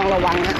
ต้องระวังนะ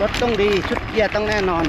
รถต้องดีชุดเกียร์ต้องแน่นอน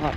ออก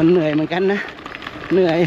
คนเหนื่อยเหมือนกันนะ เหนื่อย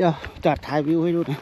เดี๋ยวจอดถ่ายวิวให้ดูหนะ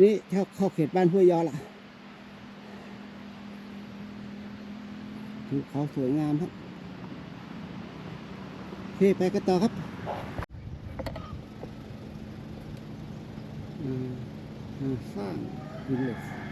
นี่เข้าเข้าเขตบ้านห้วยยอละภูเขาสวยงามครับโอเคไปกันต่อครับสร้างวิลเลจ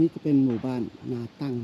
นี่จะเป็นหมู่บ้านนาตั้ง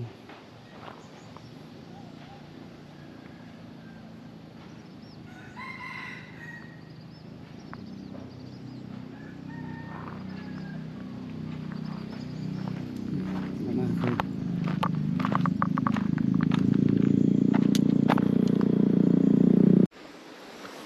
มามาคุย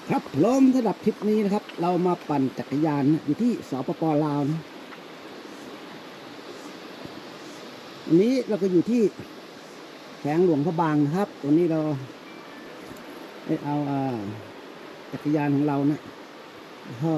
ครับลมสำหรับทริปนี้นะครับ เรามาปั่นจักรยานอยู่ที่สปปลาวนะ วันนี้เราก็อยู่ที่แขวงหลวงพระบางนะครับวันนี้เราได้เอาจักรยานของเรานะก็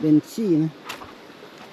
เบนชี่นะ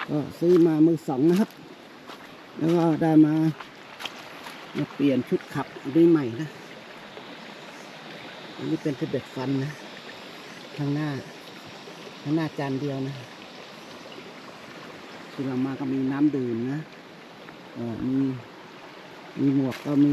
ก็ซื้อมามือสองนะครับ แล้วก็ได้มามาเปลี่ยนชุดขับด้วยใหม่นะ อันนี้เป็นเทเบ็ดฟันนะข้างหน้าข้างหน้าจานเดียวนะที่เรามาก็มีน้ำดื่มนะ มีมีหมวกก็มี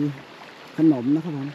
ขนมนะครับผม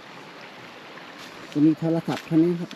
จะมีโทรศัพท์เท่นี้ครับ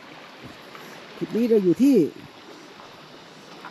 คลิปนี้เราอยู่ที่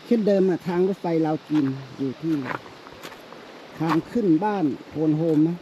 เช่นเดิมอะทางรถไฟลาวจีนอยู่ที่ ทางขึ้นบ้านโพนโฮมนะ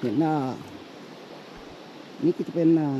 เห็นว่านี่ก็จะเป็นอ่า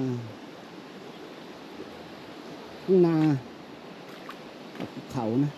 ทุ่งนากับภูเขานะ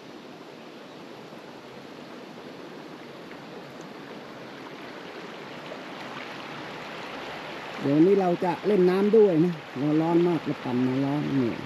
เดี๋ยววันนี้เราจะเล่นน้ำด้วยนะเราร้อนมากเราปั่นมาร้อนเหนื่อย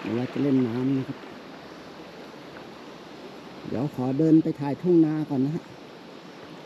เดี๋ยวเราจะเล่นน้ำนะครับ เดี๋ยวขอเดินไปถ่ายทุ่งนาก่อนนะฮะ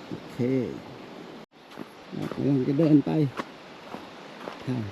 โอเคเราจะเดินไปถ่าย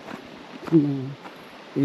ทุ่งนา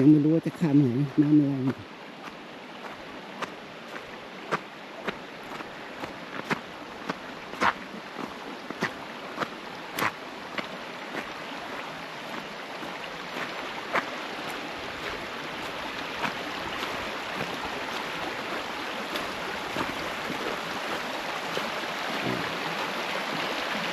ยังไม่รู้ว่าจะข้ามไหนน้ำแรง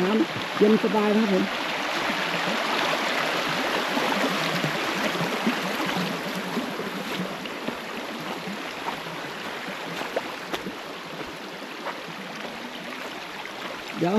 น้ำเย็นสบายนะครับผมเดี๋ยว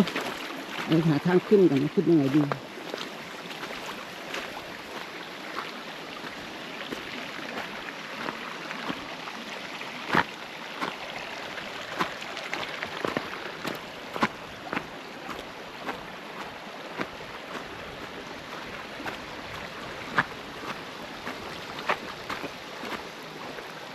เราหาทางขึ้นก่อนขึ้นยังไงดี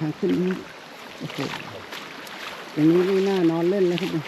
ทางขึ้นนี้โอ้โหอย่างนี้นี่น่านอนเล่นเลยครับเนี่ย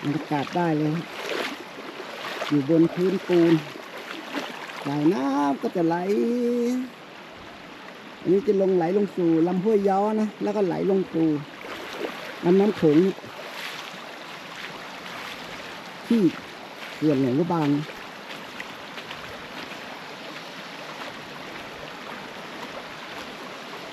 บรรยากาศได้เลย อยู่บนพื้นปูนสายน้ำก็จะไหล อันนี้จะลงไหลลงสู่ลำห้วยย้อนะ แล้วก็ไหลลงสู่ลำน้ำโขงที่เขื่อนหลวงพระบาง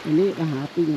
อันนี้มาหาปิ้ง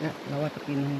เนี่ยเราว่าจะกินให้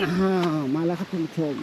อ้าวมาแล้วครับท่านผู้ชม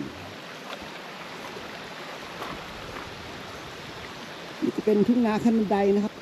นี่จะเป็นทุ่งนาขั้นบันไดนะครับ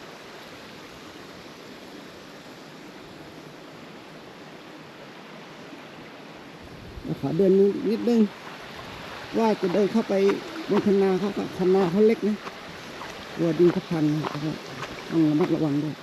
เราขอเดินนิดนึง ว่าจะเดินเข้าไปบ นคันนาเขาก็คันนาเขาเล็กนะกลัวดินเขาพังนะแล้วก็ต้องระมัดระวังด้วย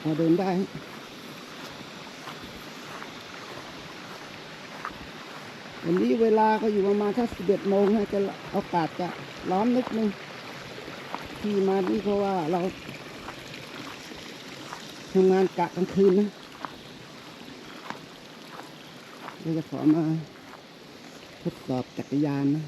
พอเดินได้วันนี้เวลาก็อยู่ประมาณถ้าสิบเอ็ดโมงนะจะอากาศจะร้อนนิดนึง ที่มานี่เพราะว่าเราทำงานกะกลางคืนนะ เราจะขอมาทดสอบจักรยานนะ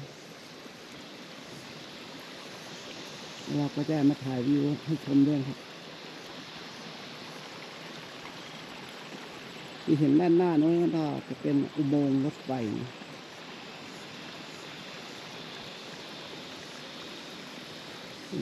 เราก็จะมาถ่ายวิวให้ชมด้วยครับที่เห็นด้านหน้านู้นก็จะเป็นอุโมงค์รถไฟ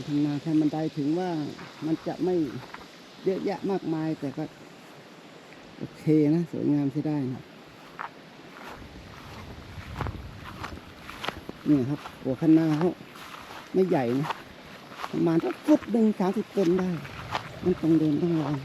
ทำงานแค่บันไดถึงว่ามันจะไม่เยอะแยะมากมายแต่ก็ โอเคนะ สวยงามใช้ได้นะ นี่ครับ หัวคันนาเขาไม่ใหญ่นะประมาณสักฟุตหนึ่งสามสิบเซนได้ มันต้องเดินต้องรอน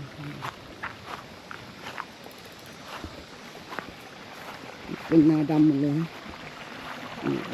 เป็นนาดำหมดเลย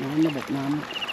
น้ำระบบน้ำ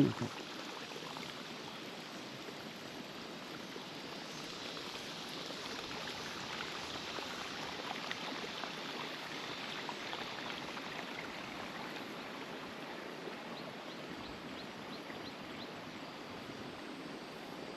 นี่ครับ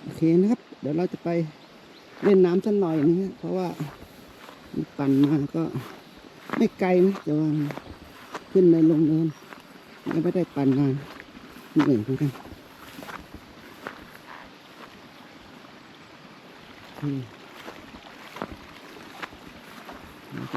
โอเคนะครับ เดี๋ยวเราจะไปเล่นน้ำสักหน่อยนะฮะเพราะว่าปั่นมาก็ไม่ไกลนะแต่ว่าขึ้นในลงเนินไม่ได้ปั่นนาน นี่เองเพื่อน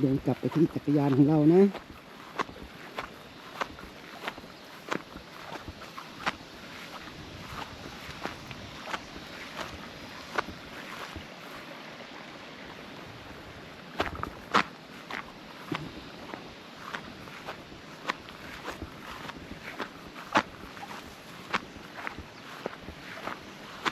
เดินกลับไปที่จักรยานของเรานะ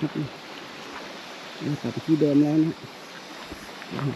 ครับเรากลับไปที่เดิมแล้วนะ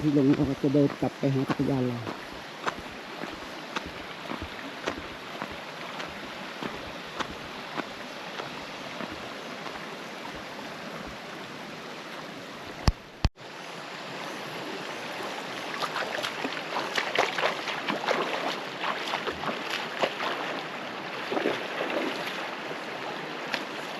ที่ลงเราก็จะเดินกลับไปหาจักรยานเรา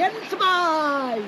ย็นสบาย